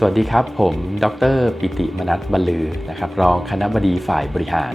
สวัสดีครับ ผมดรปิติมนัสบรรลือนะครับรองคณะบดีฝ่ายบริหาร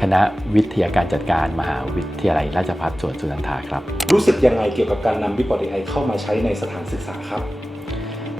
คณะวิทยาการจัดการมหาวิทยาลัยราชภัฏสวนสุนันทาครับ รู้สึกยังไงเกี่ยวกับการนำ Big Board AI เข้ามาใช้ในสถานศึกษาครับ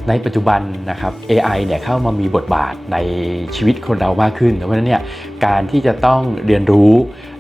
ในปัจจุบันนะครับ AI เนี่ยเข้ามามีบทบาทในชีวิตคนเรามากขึ้น เพราะฉะนั้นเนี่ยการที่จะต้องเรียนรู้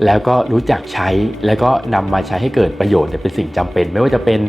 แล้วก็รู้จักใช้ แล้วก็นำมาใช้ให้เกิดประโยชน์เนี่ยเป็นสิ่งจำเป็น ไม่ว่าจะเป็น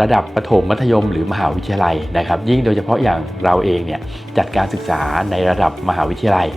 ระดับประถมมัธยมหรือมหาวิทยาลัยนะครับ ยิ่งโดยเฉพาะอย่างเราเองเนี่ยจัดการศึกษาในระดับมหาวิทยาลัย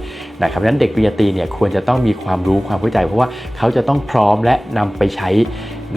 นะครับนั้นเด็กปริญญาตรีเนี่ยควรจะต้องมีความรู้ความเข้าใจ เพราะว่าเขาจะต้องพร้อมและนำไปใช้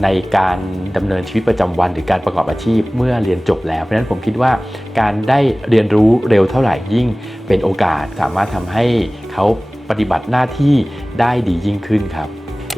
ในการดำเนินชีวิตประจำวัน หรือการประกอบอาชีพเมื่อเรียนจบแล้ว เพราะฉะนั้นผมคิดว่าการได้เรียนรู้เร็วเท่าไหร่ยิ่งเป็นโอกาสสามารถทำให้เขาปฏิบัติหน้าที่ได้ดียิ่งขึ้นครับ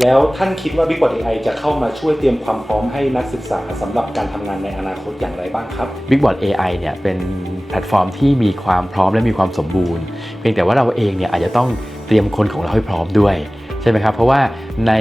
แล้วท่านคิดว่า Big Board AI จะเข้ามาช่วยเตรียมความพร้อมให้นักศึกษาสำหรับการทำงานในอนาคตอย่างไรบ้างครับ Big Board AI เนี่ยเป็นแพลตฟอร์มที่มีความพร้อมและมีความสมบูรณ์ เพียงแต่ว่าเราเองเนี่ยอาจจะต้องเตรียมคนของเราให้พร้อมด้วยใช่ไหมครับเพราะว่า ใน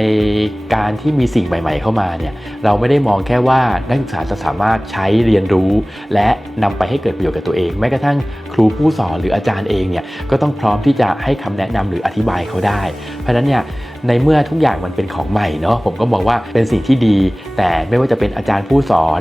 การที่มีสิ่งใหม่ ๆ เข้ามาเนี่ยเราไม่ได้มองแค่ว่านักศึกษาจะสามารถใช้เรียนรู้ และนำไปให้เกิดประโยชน์กับตัวเอง แม้กระทั่งครูผู้สอนหรืออาจารย์เองเนี่ยก็ต้องพร้อมที่จะให้คำแนะนำหรืออธิบายเขาได้ เพราะฉะนั้นเนี่ยในเมื่อทุกอย่างมันเป็นของใหม่เนาะผมก็มองว่าเป็นสิ่งที่ดี แต่ไม่ว่าจะเป็นอาจารย์ผู้สอน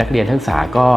นักเรียนทั้งศึกษาก็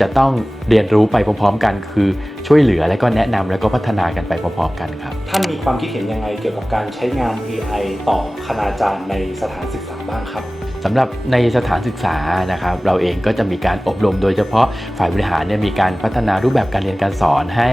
จะต้องเรียนรู้ไปพร้อมๆ กัน คือช่วยเหลือและก็แนะนำและก็พัฒนากันไปพร้อมๆ กันครับท่านมีความคิดเห็นยังไงเกี่ยวกับการใช้งาน AI ต่อคณาจารย์ในสถานศึกษาบ้างครับสำหรับในสถานศึกษานะครับเราเองก็จะมีการอบรมโดยเฉพาะฝ่ายบริหารเนี่ยมีการพัฒนารูปแบบการเรียนการสอนให้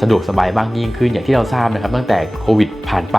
สะดวกสบายบ้างยิ่งขึ้นอย่างที่เราทราบนะครับตั้งแต่โควิดผ่านไป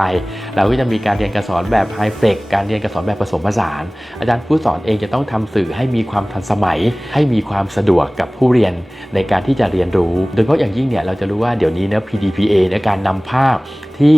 เราก็จะมีการเรียนการสอนแบบไฮเฟกการเรียนการสอนแบบผสมผสาน อาจารย์ผู้สอนเองจะต้องทำสื่อให้มีความทันสมัย ให้มีความสะดวกกับผู้เรียนในการที่จะเรียนรู้ โดยเฉพาะอย่างยิ่งเนี่ยเราจะรู้ว่าเดี๋ยวนี้เนะ PDPA ในการนำภาพที่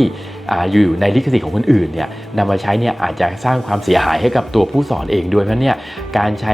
อยู่ในลิขสิทธิ์ของคนอื่นเนี่ยนำมาใช้เนี่ยอาจจะสร้างความเสียหายให้กับตัวผู้สอนเองด้วยเพราะเนี่ยการใช้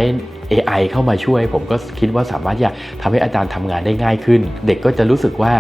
AI เข้ามาช่วย ผมก็คิดว่าสามารถจะทำให้อาจารย์ทำงานได้ง่ายขึ้น เด็กก็จะรู้สึกว่า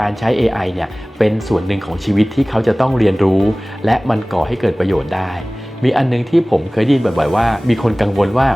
การใช้ AI เนี่ยเป็นส่วนหนึ่งของชีวิตที่เขาจะต้องเรียนรู้ และมันก่อให้เกิดประโยชน์ได้ มีอันนึงที่ผมเคยได้ยินบ่อยๆว่า มีคนกังวลว่า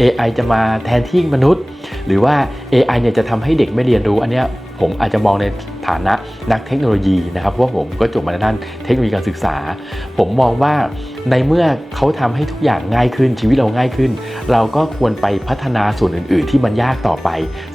AI จะมาแทนที่มนุษย์ หรือว่า AI เนี่ยจะทำให้เด็กไม่เรียนรู้อันเนี้ย ผมอาจจะมองในฐานะนักเทคโนโลยีนะครับเพราะผมก็จบมาในด้านเทคโนโลยีการศึกษา ผมมองว่าในเมื่อเขาทำให้ทุกอย่างง่ายขึ้นชีวิตเราง่ายขึ้น เราก็ควรไปพัฒนาส่วนอื่น ๆ ที่มันยากต่อไป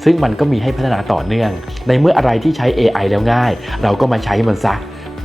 ซึ่งมันก็มีให้พัฒนาต่อเนื่อง ในเมื่ออะไรที่ใช้ AI แล้วง่าย เราก็มาใช้มันซะ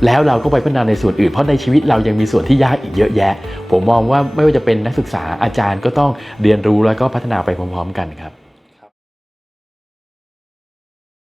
แล้วเราก็ไปพัฒนาในส่วนอื่นเพราะในชีวิตเรายังมีส่วนที่ยากอีกเยอะแยะ ผมมองว่าไม่ว่าจะเป็นนักศึกษาอาจารย์ก็ต้องเรียนรู้แล้วก็พัฒนาไปพร้อม ๆ กันครับ